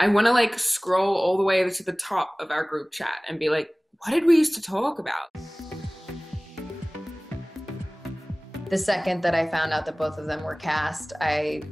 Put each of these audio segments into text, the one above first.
I want to like scroll all the way to the top of our group chat and be like, what did we used to talk about? The second that I found out that both of them were cast, I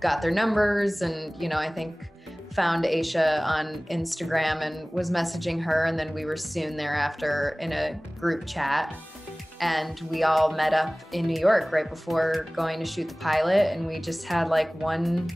got their numbers and, you know, I think found Aisha on Instagram and was messaging her. And then we were soon thereafter in a group chat. And we all met up in New York right before going to shoot the pilot. And we just had like one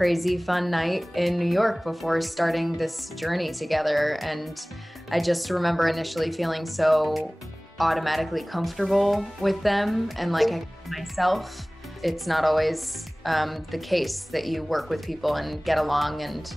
crazy fun night in New York before starting this journey together. And I just remember initially feeling so automatically comfortable with them and like I, myself. It's not always um, the case that you work with people and get along and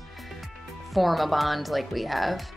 form a bond like we have.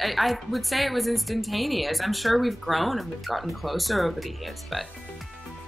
I, I would say it was instantaneous. I'm sure we've grown and we've gotten closer over the years, but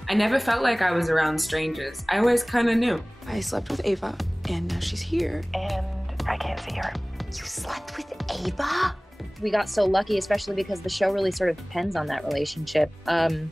I never felt like I was around strangers. I always kind of knew. I slept with Ava, and now she's here. And I can't see her. You slept with Ava? We got so lucky, especially because the show really sort of depends on that relationship. Um,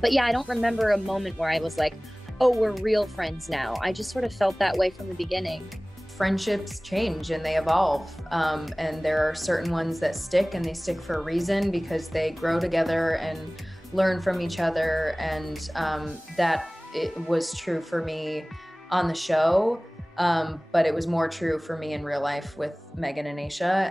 but yeah, I don't remember a moment where I was like, oh, we're real friends now. I just sort of felt that way from the beginning. Friendships change and they evolve. Um, and there are certain ones that stick and they stick for a reason because they grow together and learn from each other. And um, that it was true for me on the show. Um, but it was more true for me in real life with Meghann and Aisha.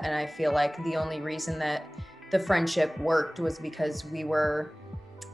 And I feel like the only reason that the friendship worked was because we were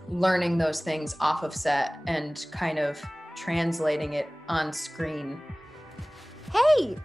learning those things off of set and kind of translating it on screen. Hey!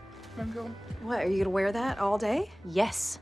What, are you gonna wear that all day? Yes.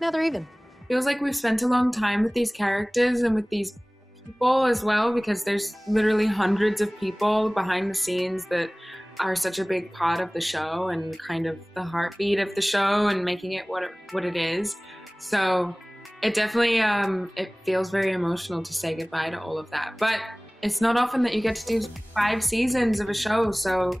Now they're even. It feels like we've spent a long time with these characters and with these people as well because there's literally hundreds of people behind the scenes that are such a big part of the show and kind of the heartbeat of the show and making it what it, what it is. So it definitely um, it feels very emotional to say goodbye to all of that. But it's not often that you get to do five seasons of a show, so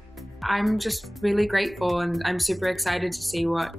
I'm just really grateful and I'm super excited to see what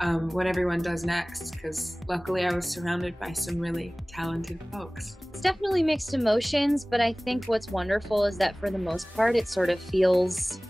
um, what everyone does next because luckily I was surrounded by some really talented folks. It's definitely mixed emotions, but I think what's wonderful is that for the most part, it sort of feels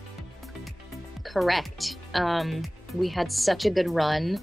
correct. Um, we had such a good run.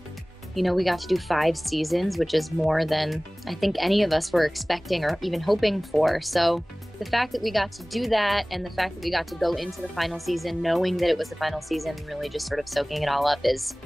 You know, we got to do five seasons, which is more than I think any of us were expecting or even hoping for. So the fact that we got to do that and the fact that we got to go into the final season knowing that it was the final season, really just sort of soaking it all up is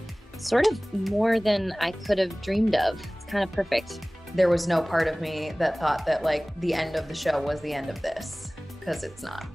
sort of more than I could have dreamed of. It's kind of perfect. There was no part of me that thought that like the end of the show was the end of this because it's not.